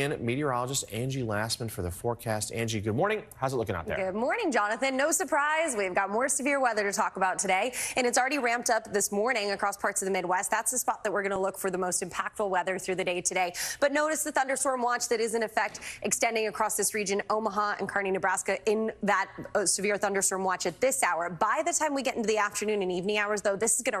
And meteorologist Angie Lassman for the forecast. Angie, good morning. How's it looking out there? Good morning, Jonathan. No surprise, we've got more severe weather to talk about today, and it's already ramped up this morning across parts of the Midwest. That's the spot that we're going to look for the most impactful weather through the day today. But notice the thunderstorm watch that is in effect extending across this region, Omaha and Kearney, Nebraska, in that uh, severe thunderstorm watch at this hour. By the time we get into the afternoon and evening hours, though, this is going to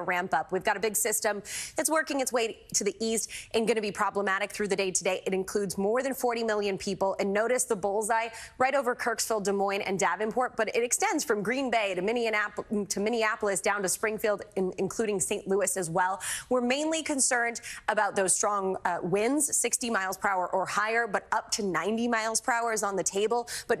ramp up. We've got a big system that's working its way to the east and going to be problematic through the day today. It includes more than 40 million people. And notice the bullseye right over Kirksville, Des Moines, and Davenport, but it extends from Green Bay to Minneapolis, to Minneapolis down to Springfield, in, including St. Louis as well. We're mainly concerned about those strong uh, winds, 60 miles per hour or higher, but up to 90 miles per hour is on the table. But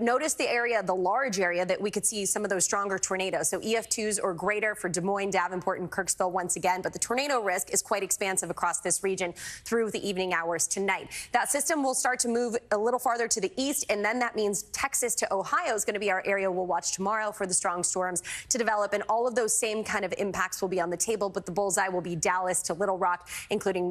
notice the area, the large area that we could see some of those stronger tornadoes. So EF2s or greater for Des Moines, Davenport, and Kirksville once again. But the tornado risk is quite expansive across this region through the evening hours tonight. That system will start to move a little farther to the east, and then that means Texas to Ohio is going to be our area we'll watch tomorrow for the strong storms to develop. And all of those same kind of impacts will be on the table, but the bullseye will be Dallas to Little Rock, including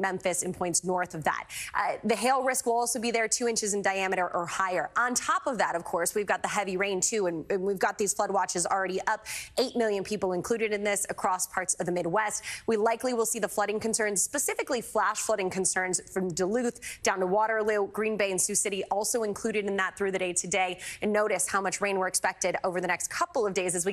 Memphis and points north of that. Uh, the hail risk will also be there two inches in diameter or higher. On top of that, of course, we've got the heavy rain too, and, and we've got these flood watches already up. Eight million people included in this across parts of the Midwest. We likely will see the flooding concerns, specifically flash flooding concerns from Duluth down to Waterloo, Green Bay, and Sioux City also included in that through the day today. And notice how much rain we're expected over the next couple of days as we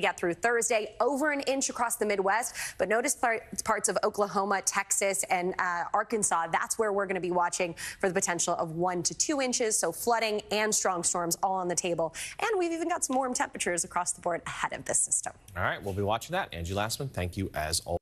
get through Thursday, over an inch across the Midwest. But notice parts of Oklahoma, Texas, and uh, Arkansas. That's where we're going to be watching for the potential of one to two inches. So flooding and strong storms all on the table. And we've even got some warm temperatures across the board ahead of this system. All right, we'll be watching that. Angie Lassman, thank you as always.